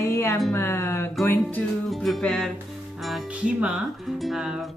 I am uh, going to prepare uh, keema. Uh,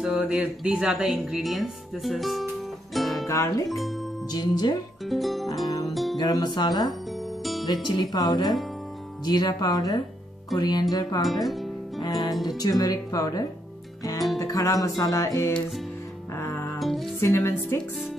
so these are the ingredients. This is uh, garlic, ginger, um, garam masala, red chili powder, jeera powder, coriander powder, and turmeric powder. And the khara masala is um, cinnamon sticks.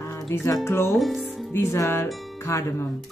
Uh, these are cloves. These are cardamom.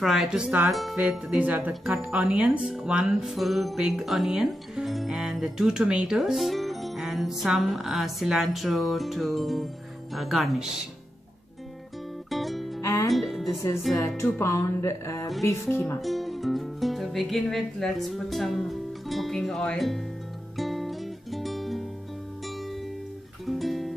Try to start with these are the cut onions, one full big onion, and the two tomatoes, and some uh, cilantro to uh, garnish. And this is a two pound uh, beef keema. To begin with, let's put some cooking oil.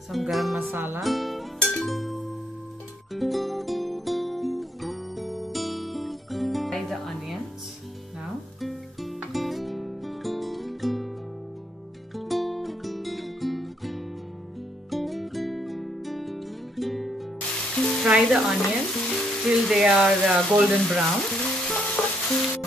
Some garam masala. Fry the onions till they are uh, golden brown.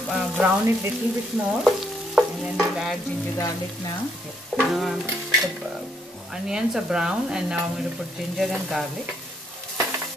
Uh, brown it little bit more and then we'll add ginger garlic now. Now um, the uh, onions are brown and now I'm going to put ginger and garlic.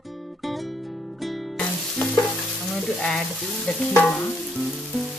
And I'm going to add the keema.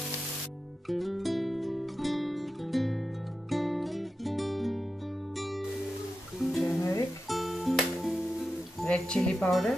Red chili powder,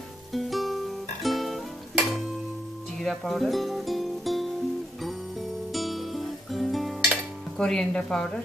jeera powder, coriander powder,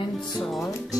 and salt.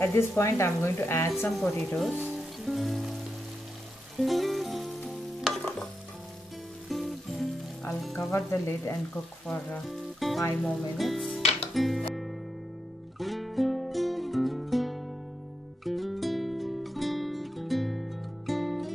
At this point, I'm going to add some potatoes. I'll cover the lid and cook for uh, 5 more minutes.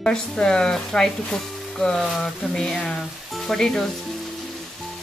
First uh, try to cook uh, tomato, uh, potatoes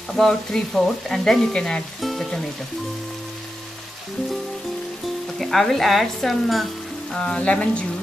about 3 4 and then you can add the tomato. Okay, I will add some uh, uh, lemon juice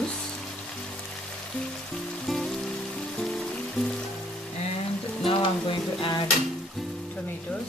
now I'm going to add tomatoes.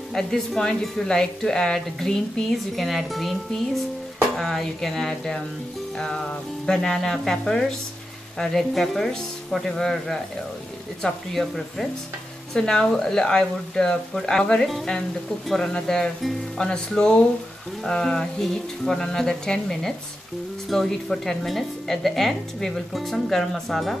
At this point, if you like to add green peas, you can add green peas. Uh, you can add um, uh, banana peppers, uh, red peppers, whatever. Uh, it's up to your preference. So now I would uh, put cover it and cook for another on a slow uh, heat for another 10 minutes. Slow heat for 10 minutes. At the end, we will put some garam masala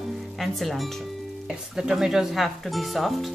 and cilantro. Yes, the tomatoes have to be soft.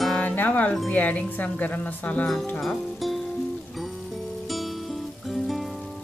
Uh, now I will be adding some garam masala on top,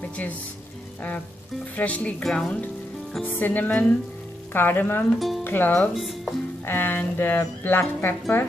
which is uh, freshly ground cinnamon, cardamom, cloves, and uh, black pepper.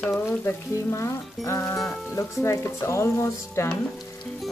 So the keema uh, looks like it's almost done.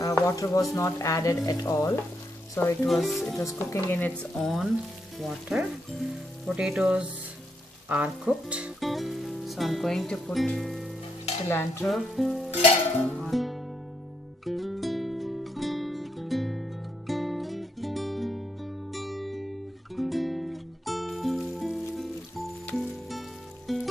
Uh, water was not added at all, so it was it was cooking in its own water. Potatoes are cooked, so I'm going to put cilantro on.